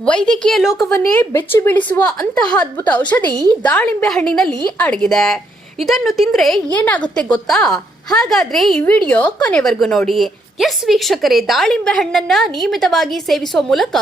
ವೈದ್ಯಕೀಯ ಲೋಕವನ್ನೇ ಬೆಚ್ಚಿ ಬೀಳಿಸುವ ಅಂತಹ ಅದ್ಭುತ ಔಷಧಿ ದಾಳಿಂಬೆ ಹಣ್ಣಿನಲ್ಲಿ ಅಡಗಿದೆ. ಇದನ್ನು ತಿಂದ್ರೆ ಏನಾಗುತ್ತೆ ಗೊತ್ತಾ? ಹಾಗಾದ್ರೆ ಈ ವಿಡಿಯೋ ಕೊನೆವರೆಗೂ ನೋಡಿ. ಎಸ್ ವೀಕ್ಷಕರೇ, ದಾಳಿಂಬೆ ಹಣ್ಣನ್ನ ನಿಯಮಿತವಾಗಿ ಸೇವಿಸುವ ಮೂಲಕ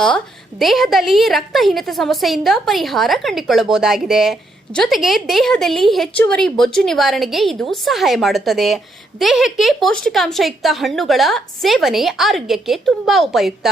ದೇಹದಲ್ಲಿ ರಕ್ತಹೀನತೆ ಸಮಸ್ಯೆಯಿಂದ ಪರಿಹಾರ ಕಂಡುಕೊಳ್ಳಬಹುದಾಗಿದೆ. ಜೊತೆಗೆ ದೇಹದಲ್ಲಿ ಹೆಚ್ಚುವರಿ ಬೊಜ್ಜು ನಿವಾರಣೆಗೆ ಇದು ಸಹಾಯ ಮಾಡುತ್ತದೆ. ದೇಹಕ್ಕೆ ಪೌಷ್ಟಿಕಾಂಶಯುಕ್ತ ಹಣ್ಣುಗಳ ಸೇವನೆ ಆರೋಗ್ಯಕ್ಕೆ ತುಂಬಾ ಉಪಯುಕ್ತ.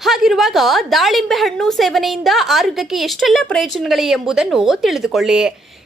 ಹಾಗಿರುವಾಗ ದಾಳಿಂಬೆ ಹಣ್ಣು ಸೇವನೆಯಿಂದ ಆರೋಗ್ಯಕ್ಕೆ ಎಷ್ಟೆಲ್ಲ ಪ್ರಯೋಜನಗಳಿವೆ ಎಂಬುದನ್ನು ತಿಳಿದುಕೊಳ್ಳಿ.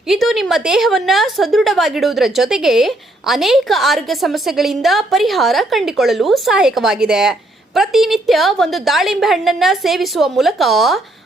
ಇದು ನಿಮ್ಮ ದೇಹವನ್ನ ಸದೃಢವಾಗಿಡುವುದರ ಜೊತೆಗೆ ಅನೇಕ ಆರೋಗ್ಯ ಸಮಸ್ಯೆಗಳಿಂದ ಪರಿಹಾರ ಕಂಡುಕೊಳ್ಳಲು ಸಹಾಯಕವಾಗಿದೆ. ಪ್ರತಿನಿತ್ಯ ಒಂದು ದಾಳಿಂಬೆ ಹಣ್ಣನ್ನು ಸೇವಿಸುವ ಮೂಲಕ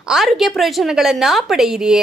ಆರೋಗ್ಯ ಪ್ರಯೋಜನಗಳನ್ನ ಪಡೆಯಿರಿ.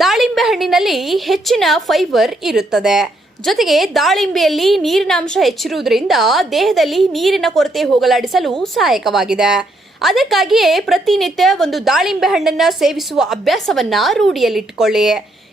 ದಾಳಿಂಬೆ ಹಣ್ಣಿನಲ್ಲಿ ಹೆಚ್ಚಿನ ಫೈಬರ್ ಇರುತ್ತದೆ. ಜೊತೆಗೆ ದಾಳಿಂಬೆಯಲ್ಲಿ ನೀರಿನ ಅಂಶ ಹೆಚ್ಚಿರುವುದರಿಂದ ದೇಹದಲ್ಲಿ ನೀರಿನ ಕೊರತೆ ಹೋಗಲಾಡಿಸಲು ಸಹಾಯಕವಾಗಿದೆ. ಅದಕ್ಕಾಗಿಯೇ ಪ್ರತಿನಿತ್ಯ ಒಂದು ದಾಳಿಂಬೆ ಹಣ್ಣನ್ನು ಸೇವಿಸುವ ಅಭ್ಯಾಸವನ್ನ ರೂಢಿಯಲ್ಲಿಟ್ಟುಕೊಳ್ಳಿ.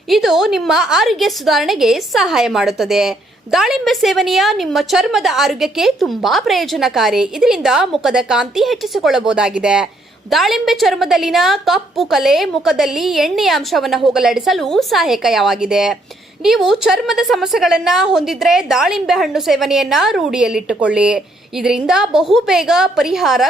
ಇದು ನಿಮ್ಮ ಆರೋಗ್ಯ ಸುಧಾರಣೆಗೆ ಸಹಾಯ ಮಾಡುತ್ತದೆ. ದಾಳಿಂಬೆ ಸೇವನೆಯ ನಿಮ್ಮ ಚರ್ಮದ ಆರೋಗ್ಯಕ್ಕೆ ತುಂಬಾ ಪ್ರಯೋಜನಕಾರಿ. ಇದರಿಂದ ಮುಖದ ಕಾಂತಿ ಹೆಚ್ಚಿಸಿಕೊಳ್ಳಬಹುದಾಗಿದೆ. ದಾಳಿಂಬೆ ಚರ್ಮದಲ್ಲಿನ ಕಪ್ಪು ಕಲೆ ಮುಖದಲ್ಲಿ ಎಣ್ಣೆಯ ಅಂಶವನ್ನು ಹೋಗಲಾಡಿಸಲು ಸಹಾಯಕವಾಗಿದೆ. ನೀವು ಚರ್ಮದ ಸಮಸ್ಯೆಗಳನ್ನ ಹೊಂದಿದ್ರೆ ದಾಳಿಂಬೆ ಹಣ್ಣು ಸೇವನೆಯನ್ನ ರೂಢಿಯಲ್ಲಿಟ್ಟುಕೊಳ್ಳಿ. ಇದರಿಂದ ಬಹುಬೇಗ ಪರಿಹಾರ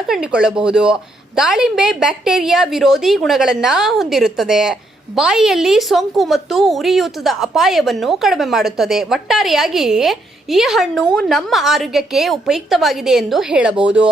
ಕಂಡುಕೊಳ್ಳಬಹುದು. ದಾಳಿಂಬೆ ಬ್ಯಾಕ್ಟೀರಿಯಾ ವಿರೋಧಿ ಗುಣಗಳನ್ನ ಹೊಂದಿರುತ್ತದೆ. ಬಾಯಿಯಲ್ಲಿ ಸೋಂಕು ಮತ್ತು ಉರಿಯೂತದ ಅಪಾಯವನ್ನು ಕಡಿಮೆ ಮಾಡುತ್ತದೆ. ಒಟ್ಟಾರೆಯಾಗಿ ಈ ಹಣ್ಣು ನಮ್ಮ ಆರೋಗ್ಯಕ್ಕೆ ಉಪಯುಕ್ತವಾಗಿದೆ ಎಂದು ಹೇಳಬಹುದು.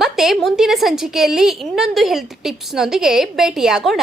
ಮತ್ತೆ ಮುಂದಿನ ಸಂಚಿಕೆಯಲ್ಲಿ ಇನ್ನೊಂದು ಹೆಲ್ತ್ ಟಿಪ್ಸ್ನೊಂದಿಗೆ ಭೇಟಿಯಾಗೋಣ.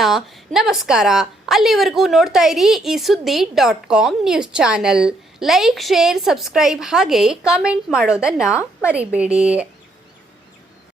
ನಮಸ್ಕಾರ. ಅಲ್ಲಿವರೆಗೂ ನೋಡ್ತಾ ಇರಿ ಈ Suddi dot com news channel. Like, share, subscribe ಹಾಗೆ ಕಾಮೆಂಟ್ ಮಾಡೋದನ್ನ ಮರಿಬೇಡಿ.